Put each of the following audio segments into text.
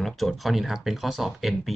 ำหรับโจทย์ข้อนี้นะครับ เป็นข้อสอบ NP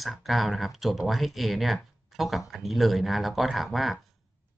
2539 นะครับ โจทย์บอกว่าให้ A เนี่ยเท่ากับอันนี้เลยนะ แล้วก็ถามว่า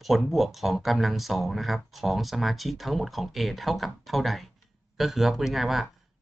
ผลบวกของกำลังสองนะครับของสมาชิกทั้งหมดของ A เท่ากับเท่าใด ก็คือว่าพูดง่ายๆว่า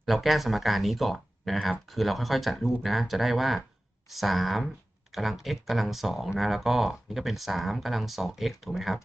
เราแก้สมการนี้ก่อนนะครับ คือเราค่อยๆจัดรูปนะ จะได้ว่า 3กำลัง x กำลัง2นะ แล้วก็นี่ก็เป็น 3กำลัง 2x ถูกไหมครับ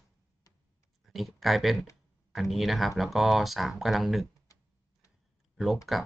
อันนี้กลายเป็นอันนี้นะครับ แล้วก็ 3กำลัง 1 ลบกับ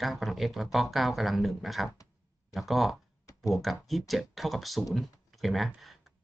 9กำลัง x แล้วก็ 9กำลัง1นะครับ แล้วก็บวกกับ 27 เท่ากับ0โอเคไหม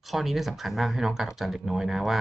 ข้อนี้เนี่ยสำคัญมากให้น้องการออกจันเล็กน้อยนะว่า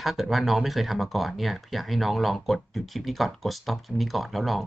ถ้าเกิดว่าน้องไม่เคยทำมาก่อนเนี่ยพี่อยากให้น้องลองกดหยุดคลิปนี้ก่อนกด stop คลิปนี้ก่อนแล้วลอง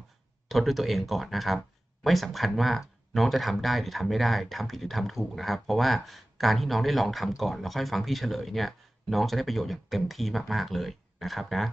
ทดด้วยตัวเองก่อนนะครับ ไม่สำคัญว่าน้องจะทำได้หรือทำไม่ได้ทำผิดหรือทำถูกนะครับ เพราะว่าการที่น้องได้ลองทำก่อนแล้วค่อยฟังพี่เฉลยเนี่ยน้องจะได้ประโยชน์อย่างเต็มที่มากๆเลยนะครับนะ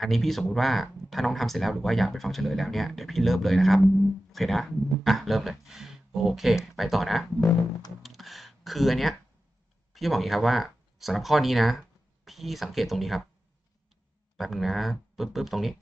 อันนี้พี่สมมุติว่าถ้าน้องทำเสร็จแล้วหรือว่าอยากไปฟังเฉลยแล้วเนี่ยเดี๋ยวพี่เริ่มเลยนะครับโอเคนะอะเริ่มเลยโอเค ไปต่อนะ คืออันเนี้ยพี่จะบอกอย่างนี้ครับว่าสำหรับข้อนี้นะ พี่สังเกตตรงนี้ครับแป๊บนึงนะปึ๊บปึ๊บตรงนี้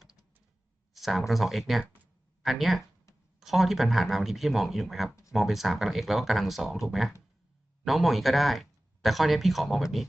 สามกำลังสอง x เนี่ย อันเนี้ยข้อที่ผ่านๆมาบางทีพี่มองอย่างนี้ถูกไหมครับ มองเป็นสามกำลัง x แล้วก็กำลังสองถูกไหมน้องมองอย่างนี้ก็ได้ แต่ข้อนี้พี่ขอมองแบบนี้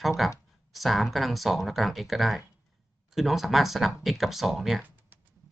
เท่ากับสามกำลังสองแล้วกำลัง x ก็ได้ คือน้องสามารถสลับ x กับสองเนี่ย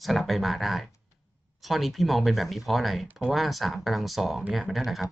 สลับไปมาได้ ข้อนี้พี่มองเป็นแบบนี้เพราะอะไร เพราะว่าสามกำลังสองเนี่ยมันได้อะไรครับ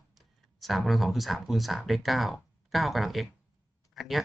สามกำลังสองคือสามคูณสามได้เก้าเก้าลัง x อันเนี้ย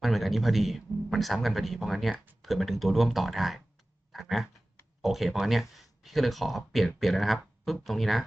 มันเหมือนกันนี้พอดี มันซ้ำกันพอดี เพราะงั้นเนี่ยเผื่อมาดึงตัวร่วมต่อได้ถูกไหมโอเค เพราะงั้นเนี่ยพี่ก็เลยขอเปลี่ยนเปลี่ยนเลยนะครับปุ๊บตรงนี้นะ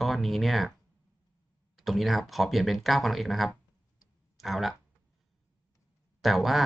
ก้อนนี้เนี่ยตรงนี้นะครับ ขอเปลี่ยนเป็นเก้ากำลัง x นะครับ เอาละแต่ว่า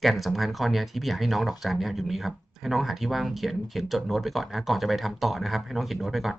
แก่นสำคัญข้อนี้ที่พี่อยากให้น้องดอกจันเนี่ยอยู่นี้ครับให้น้องหาที่ว่างเขียนเขียนจดโน้ตไปก่อนนะก่อนจะไปทำต่อนะครับ ให้น้องเขียนโน้ตไปก่อน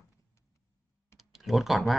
โน้ตก่อนว่า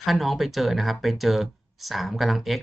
ถ้าน้องไปเจอนะครับ ไปเจอ3กำลัง x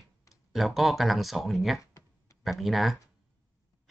แล้วก็กำลัง 2 อย่างเงี้ย แบบนี้นะ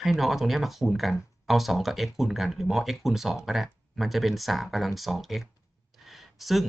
ให้น้องเอาตรงนี้มาคูณกัน เอา 2 กับ x คูณกัน หรือมอ x คูณ 2 ก็ได้ มันจะเป็น 3กำลัง 2x ซึ่ง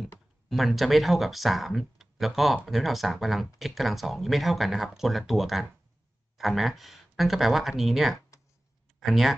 มันจะไม่เท่ากับ 3 แล้วก็มันจะไม่เท่า3กำลัง x กำลัง2นี่ไม่เท่ากันนะครับ คนละตัวกัน ทันไหม นั่นก็แปลว่าอันนี้เนี่ย อันเนี้ย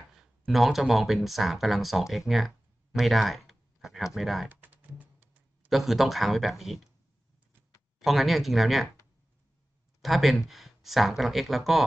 น้องจะมองเป็น 3กำลัง 2x เนี่ยไม่ได้นะครับไม่ได้ ก็คือต้องค้างไว้แบบนี้ เพราะงั้นเนี่ยจริงๆแล้วเนี่ย ถ้าเป็น 3กำลัง x แล้วก็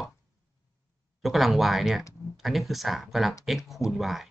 ยกกำลัง y เนี่ย อันนี้คือ 3กำลัง x คูณ y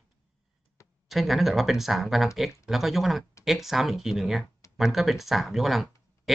เช่นกันถ้าเกิดว่าเป็น 3กำลัง x แล้วก็ยกกำลัง x ซ้ำอีกทีหนึ่งเนี่ย มันก็เป็น 3 ยกกำลัง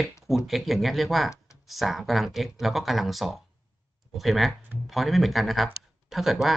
x คูณ x อย่างเงี้ยเรียกว่า 3กำลัง x แล้วก็กำลัง 2 โอเคไหมเพราะนี่ไม่เหมือนกันนะครับ ถ้าเกิดว่า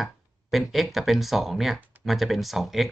เป็น x กับเป็น 2 เนี่ย มันจะเป็น 2x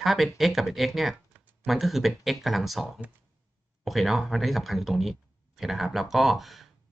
ถ้าเป็น x กับเป็น x เนี่ย มันก็คือเป็น x กำลัง2โอเคเนาะเพราะที่สำคัญคือตรงนี้ โอเคนะครับ แล้วก็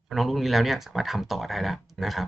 พอน้องรู้ตรงนี้แล้วเนี่ย สามารถทำต่อได้แล้วนะครับ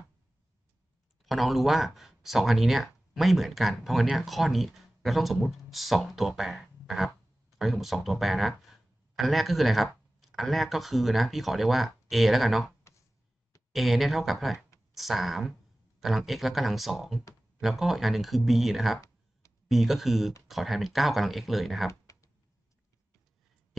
พอน้องรู้ว่า 2 อันนี้เนี่ยไม่เหมือนกัน เพราะงั้นเนี่ยข้อนี้เราต้องสมมุติ 2 ตัวแปรนะครับเราต้องสมมติ 2 ตัวแปรนะ อันแรกก็คืออะไรครับ อันแรกก็คือนะ พี่ขอเรียกว่า a แล้วกันเนาะ a เนี่ยเท่ากับเท่าไหร่3กำลัง x แล้วกำลัง2แล้วก็อีกอันหนึ่งคือ b นะครับ b ก็คือขอแทนเป็น 9กำลัง x เลยนะครับ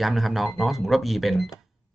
ย้ำนะครับน้องน้องสมมติว่า b เป็น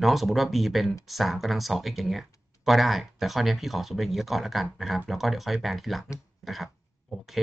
น้องสมมติว่า b เป็น 3กำลัง 2x อย่างเงี้ย ก็ได้ แต่ข้อนี้พี่ขอสมมติอย่างนี้ก่อนล้วกันนะครับ แล้วก็เดี๋ยวค่อยแปลงทีหลังนะครับ โอเค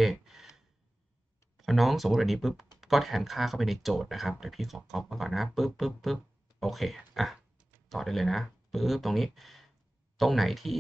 พอน้องสมมติแบบนี้ปุ๊บ ก็แทนค่าเข้าไปในโจทย์นะครับ เดี๋ยวพี่ขอก๊อปมาก่อนนะปุ๊บปุ๊บปุ๊บโอเค อะ ต่อได้เลยนะปุ๊บตรงนี้ ตรงไหนที่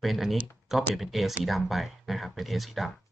เป็นอันนี้ก็เปลี่ยนเป็น A สีดำไปนะครับ เป็น A สีดำ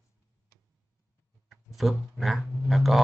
ฟึบนะ แล้วก็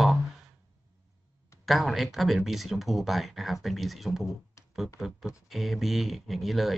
9 x ก็เปลี่ยน b สีชมพูไปนะครับ เป็น b สีชมพูปึ๊บปึ๊บปึ๊บ a b อย่างนี้เลย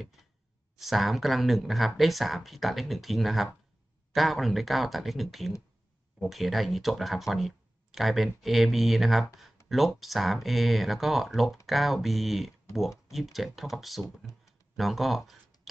3กำลัง1นะครับ ได้3พี่ตัดเลข1ทิ้งนะครับ9กำลัง1ได้ 9 ตัดเลข1ทิ้ง โอเค ได้อย่างนี้จบแล้วครับข้อนี้ กลายเป็น a b นะครับ ลบ 3a แล้วก็ลบ 9b บวก 27 เท่ากับ 0 น้องก็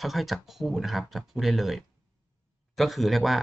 ค่อยๆจับคู่นะครับ จับคู่ได้เลย ก็คือเรียกว่า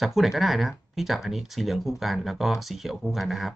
จับคู่ไหนก็ได้นะ พี่จับอันนี้สีเหลืองคู่กัน แล้วก็สีเขียวคู่กันนะครับ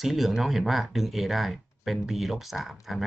สีเหลืองน้องเห็นว่าดึง a ได้เป็น b ลบ3ทันไหม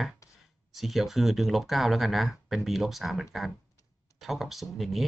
สีเขียวคือดึงลบ9แล้วกันนะ เป็น b ลบ3เหมือนกัน เท่ากับ0อย่างนี้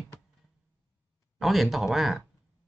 น้องเห็นต่อว่า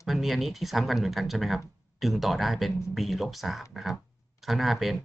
มันมีอันนี้ที่ซ้ำกันเหมือนกันใช่ไหมครับ ดึงต่อได้เป็น b ลบ3นะครับ ข้างหน้าเป็น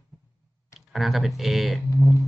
ข้างหน้าก็เป็น a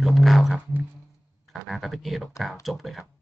ลบ9ครับ ข้างหน้าก็เป็น a ลบ9จบเลยครับ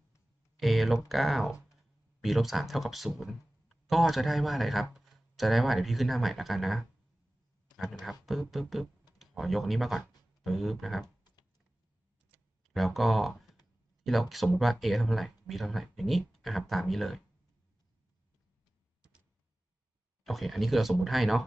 a ลบ9 b ลบ3เท่ากับ 0 ก็จะได้ว่าอะไรครับ จะได้ว่าเดี๋ยวพี่ขึ้นหน้าใหม่แล้วกันนะนะครับปึ๊บปึ๊บปึ๊บขอยกอันนี้มาก่อนปึ๊บนะครับ แล้วก็ที่เราสมมติว่า a เท่าไหร่ b เท่าไหร่อย่างนี้นะครับตามนี้เลยโอเค อันนี้คือเราสมมติให้เนาะ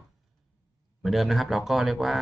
เหมือนเดิมนะครับ เราก็เรียกว่า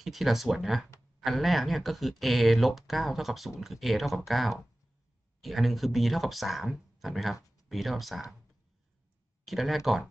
คิดทีละส่วนนะ อันแรกเนี่ยก็คือ a ลบ9เท่ากับ 0 คือ a เท่ากับ 9 อีกอันหนึงคือ b เท่ากับ3เห็นไหมครับ b เท่ากับ3คิดอันแรกก่อน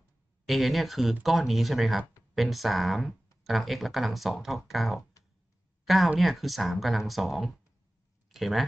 a เนี่ยคือก้อนนี้ใช่ไหมครับ เป็น 3กำลัง x และกำลัง 2 เท่ากับ9 9เนี่ยคือ 3กำลัง2โอเคไหม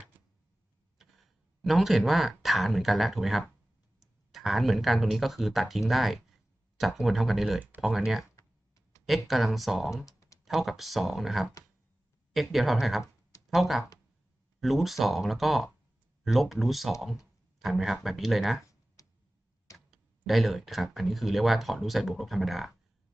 น้องเห็นว่าฐานเหมือนกันแล้วถูกไหมครับ ฐานเหมือนกันตรงนี้ก็คือตัดทิ้งได้ จับข้างบนเท่ากันได้เลย เพราะงั้นเนี่ย x กำลัง 2 เท่ากับ 2 นะครับ x เดียวเท่าไหร่ครับ เท่ากับรูท2แล้วก็ ลบรูท2ทันไหมครับ แบบนี้เลยนะ ได้เลยนะครับ อันนี้คือเรียกว่าถอดรูทใส่บวกลบธรรมดา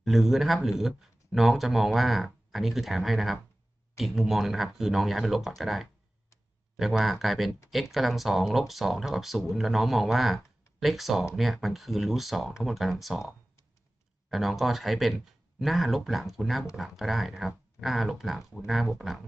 หรือนะครับ หรือน้องจะมองว่า อันนี้คือแถมให้นะครับ อีกมุมมองหนึ่งนะครับ คือน้องย้ายเป็นลบก่อนก็ได้ เรียกว่ากลายเป็น x กำลังสองลบสองเท่ากับศูนย์แล้วน้องมองว่าเลขสองเนี่ยมันคือรูทสองทั้งหมดกำลังสองแล้วน้องก็ใช้เป็นหน้าลบหลังคูณหน้าบวกหลังก็ได้นะครับ หน้าลบหลังคูณหน้าบวกหลัง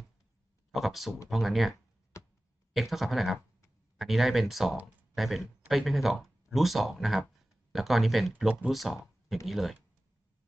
เท่ากับศูนย์เพราะงั้นเนี่ย x เท่ากับเท่าไหร่ครับ อันนี้ได้เป็นสองได้เป็นเอ้ยไม่ใช่สองรูทสองนะครับ แล้วก็อันนี้เป็นลบรูทสองอย่างนี้เลย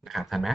นะครับทันไหม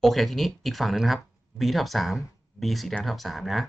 โอเคทีนี้อีกฝั่งหนึ่งนะครับ b เท่ากับสาม b สีแดงเท่ากับสามนะ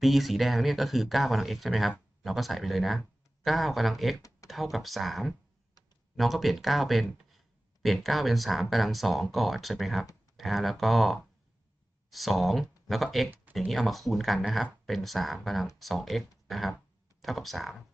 b สีแดงเนี่ยก็คือ 9กำลัง x ใช่ไหมครับ เราก็ใส่ไปเลยนะ 9กำลัง x เท่ากับ 3 น้องก็เปลี่ยน 9 เป็น เปลี่ยน 9 เป็น 3กำลัง 2 ก่อนใช่ไหมครับนะแล้วก็ 2 แล้วก็ x อย่างนี้เอามาคูณกันนะครับ เป็น 3กำลัง 2x นะครับ เท่ากับ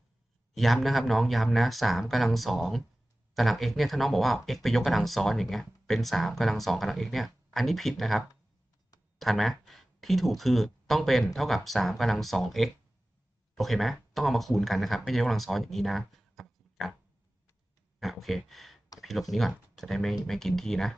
3 ย้ำนะครับน้องย้ำนะ3กำลัง2กำลัง x เนี่ยถ้าน้องบอกว่า x ไปยกกำลังซ้อนอย่างเงี้ยเป็น3กำลัง2กำลัง x เนี่ยอันนี้ผิดนะครับทันไหมที่ถูกคือต้องเป็นเท่ากับ 3กำลัง 2x โอเคไหมต้องเอามาคูณกันนะครับ ไม่ใช่ยกกำลังซ้อนอย่างนี้นะเอามาคูณกันอะโอเคพี่ลบนี้ก่อนจะได้ไม่ไม่กินที่นะ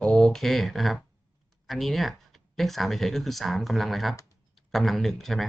โอเคนะครับ อันนี้เนี่ยเลข3เฉยๆก็คือ 3กำลังอะไรครับกำลัง1ใช่ไหม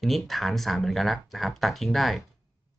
ทีนี้ฐาน3เหมือนกันแล้วนะครับ ตัดทิ้งได้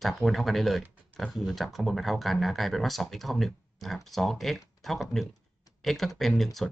จับข้างบนเท่ากันได้เลย ก็คือจับข้างบนมาเท่ากันนะกลายเป็นว่า 2x เท่ากับ1นะครับ 2x เท่ากับ 1 x ก็เป็น 1 ส่วน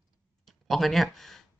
2 เพราะงั้นเนี่ย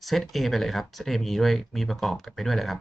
เซต A ไปเลยครับ เซต A มีด้วยมีประกอบกันไปด้วยเลยครับ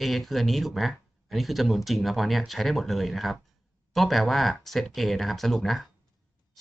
A คืออันนี้ถูกไหมอันนี้คือจำนวนจริงแล้วพอเนี้ยใช้ได้หมดเลยนะครับ ก็แปลว่าเซต A นะครับสรุปนะ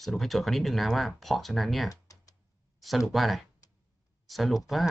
สรุปให้โจทย์เขานิดนึงนะว่า เพราะฉะนั้นเนี่ยสรุปว่าอะไร สรุปว่า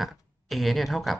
A เนี่ยเท่ากับ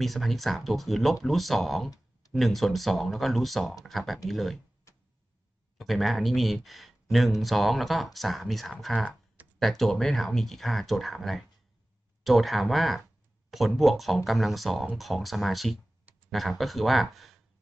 มีสมาชิก3ตัวคือลบรูทสองหนึ่งส่วนสองแล้วก็รูทสองนะครับแบบนี้เลยโอเคไหมอันนี้มี 1 2 แล้วก็ 3 มี 3 ค่า แต่โจทย์ไม่ได้ถามว่ามีกี่ค่า โจทย์ถามอะไร โจทย์ถามว่าผลบวกของกำลังสองของสมาชิกนะครับ ก็คือว่า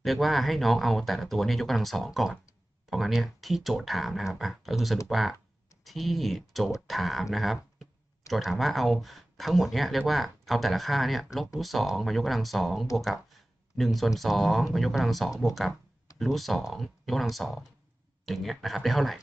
เรียกว่าให้น้องเอาแต่ละตัวเนี่ยยกกำลังสองก่อน เพราะงั้นเนี่ยที่โจทย์ถามนะครับอะก็คือสรุปว่าที่โจทย์ถามนะครับ โจทย์ถามว่าเอาทั้งหมดเนี่ยเรียกว่าเอาแต่ละค่าเนี่ยลบรูทสองมายกกำลังสองบวกกับ1ส่วน2มายกกำลังสองบวกกับรูทสองยกกำลังสองอย่างเงี้ยนะครับได้เท่าไหร่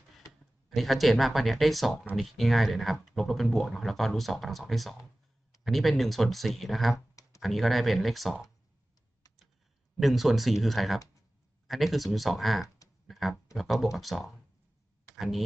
อันนี้ชัดเจนมากว่าเนี่ยได้2เนาะนี่ง่ายๆเลยนะครับลบลบเป็นบวกเนาะแล้วก็รูทสองกำลังสองได้2อันนี้เป็น1ส่วน4นะครับ อันนี้ก็ได้เป็นเลข2 1ส่วน4คือใครครับ อันนี้คือ 0.25นะครับแล้วก็บวกกับ 2 อันนี้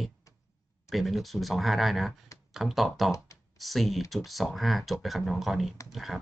เปลี่ยนเป็น 0.25 ได้นะคำตอบตอบ 4.25 จบไปคำน้องข้อนี้นะครับ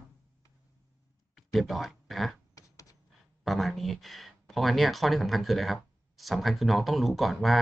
เรียบร้อยนะประมาณนี้ เพราะงั้นเนี่ยข้อนี้สำคัญคืออะไรครับสำคัญคือน้องต้องรู้ก่อนว่า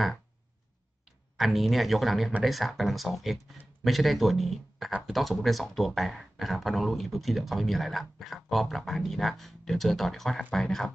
อันนี้เนี่ยยกกำลังเนี่ยมันได้3กำลัง 2x ไม่ใช่ได้ตัวนี้นะครับคือต้องสมมติเป็น 2 ตัวแปรนะครับพอน้องรู้อีกปุ๊บที่เหลือก็ไม่มีอะไรละนะครับ ก็ประมาณนี้นะ เดี๋ยวเจอต่อในข้อถัดไปนะครับ